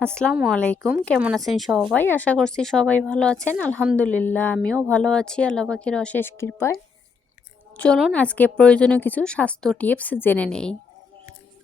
আসসালামু আলাইকুম। কেমন আছেন সবাই? আশা করছি সবাই ভালো আছেন। আলহামদুলিল্লাহ, আমিও ভালো আছি। আল্লাহ পাখির অশেষ কৃপায়। চলুন আজকে প্রয়োজনীয় কিছু স্বাস্থ্য টিপস জেনে নেই।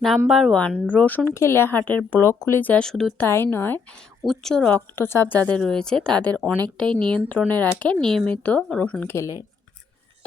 নাম্বার ওয়ান, রসুন খেলে হার্টের ব্লক খুলে যায়। শুধু তাই নয়, উচ্চ রক্তচাপ যাদের রয়েছে, তাদের অনেকটাই নিয়ন্ত্রণে রাখে নিয়মিত রসুন খেলে।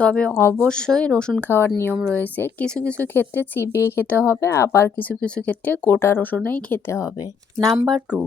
তবে অবশ্যই রসুন খাওয়ার নিয়ম রয়েছে। কিছু কিছু ক্ষেত্রে চিবিয়ে খেতে হবে, আবার কিছু কিছু ক্ষেত্রে গোটা রসুনেই খেতে হবে। নাম্বার টু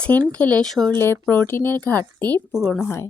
সিম খেলে শরীরে প্রোটিনের ঘাটতি পূরণ হয়।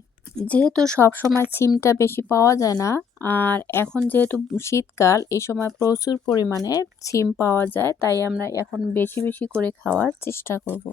যেহেতু সব সময় সিমটা বেশি পাওয়া যায় না, আর এখন যেহেতু শীতকাল এই সময় প্রচুর পরিমাণে সিম পাওয়া যায়, তাই আমরা এখন বেশি বেশি করে খাওয়ার চেষ্টা করব।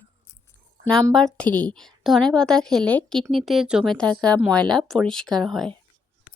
নাম্বার থ্রি ধনে পাতা খেলে কিডনিতে জমে থাকা ময়লা পরিষ্কার হয়।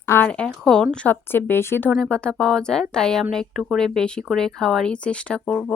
আর এখন সবচেয়ে বেশি ধনে পাতা পাওয়া যায়, তাই আমরা একটু করে বেশি করে খাওয়ারই চেষ্টা করব।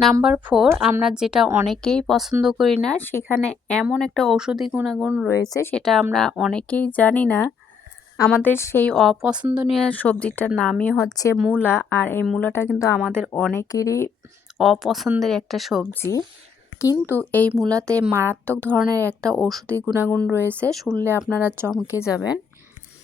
নাম্বার ফোর, আমরা যেটা অনেকেই পছন্দ করি না, সেখানে এমন একটা ঔষধি গুণাগুণ রয়েছে, সেটা আমরা অনেকেই জানি না। আমাদের সেই অপছন্দনীয় সবজিটার নামই হচ্ছে মূলা, আর এই মূলাটা কিন্তু আমাদের অনেকেরই অপছন্দের একটা সবজি। কিন্তু এই মূলাতে মারাত্মক ধরনের একটা ঔষধি গুণাগুণ রয়েছে, শুনলে আপনারা চমকে যাবেন।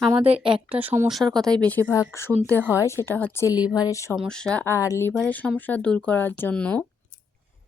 আমাদের একটা সমস্যার কথাই বেশিরভাগ শুনতে হয়, সেটা হচ্ছে লিভারের সমস্যা। আর লিভারের সমস্যা দূর করার জন্য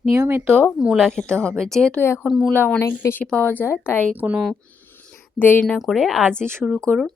নিয়মিত মূলা খেতে হবে। যেহেতু এখন মূলা অনেক বেশি পাওয়া যায়, তাই কোনো দেরি না করে আজই শুরু করুন।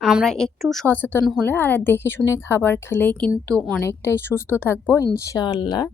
আমরা একটু সচেতন হলে আর দেখে শুনে খাবার খেলেই কিন্তু অনেকটাই সুস্থ থাকব, ইনশাআল্লাহ।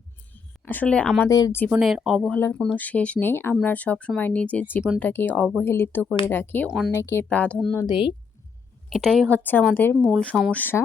আসলে আমাদের জীবনের অবহেলার কোনো শেষ নেই। আমরা সবসময় নিজের জীবনটাকে অবহেলিত করে রাখি, অন্যকে প্রাধান্য দেই। এটাই হচ্ছে আমাদের মূল সমস্যা।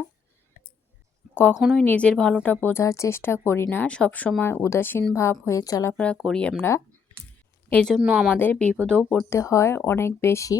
কখনোই নিজের ভালোটা বোঝার চেষ্টা করি না। সব সময় উদাসীন ভাব হয়ে চলাফেরা করি আমরা। এজন্য আমাদের বিপদেও পড়তে হয় অনেক বেশি।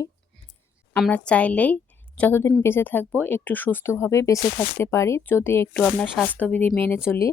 আমরা চাইলেই যতদিন বেঁচে থাকব, একটু সুস্থভাবে বেঁচে থাকতে পারি, যদি একটু আমরা স্বাস্থ্যবিধি মেনে চলি।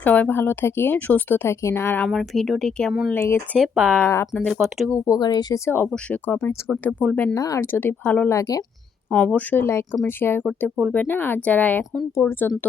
সবাই ভালো থাকি সুস্থ থাকেন। আর আমার ভিডিওটি কেমন লেগেছে বা আপনাদের কতটুকু উপকার এসেছে, অবশ্যই কমেন্টস করতে ভুলবেন না। আর যদি ভালো লাগে অবশ্যই লাইক কমেন্ট শেয়ার করতে ভুলবে না। আর যারা এখন পর্যন্ত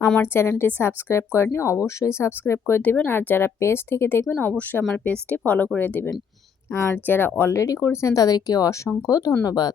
আমার চ্যানেলটি সাবস্ক্রাইব করেনি অবশ্যই সাবস্ক্রাইব করে দেবেন। আর যারা পেজ থেকে দেখবেন, অবশ্যই আমার পেজটি ফলো করে দেবেন। আর যারা অলরেডি করেছেন, তাদেরকে অসংখ্য ধন্যবাদ।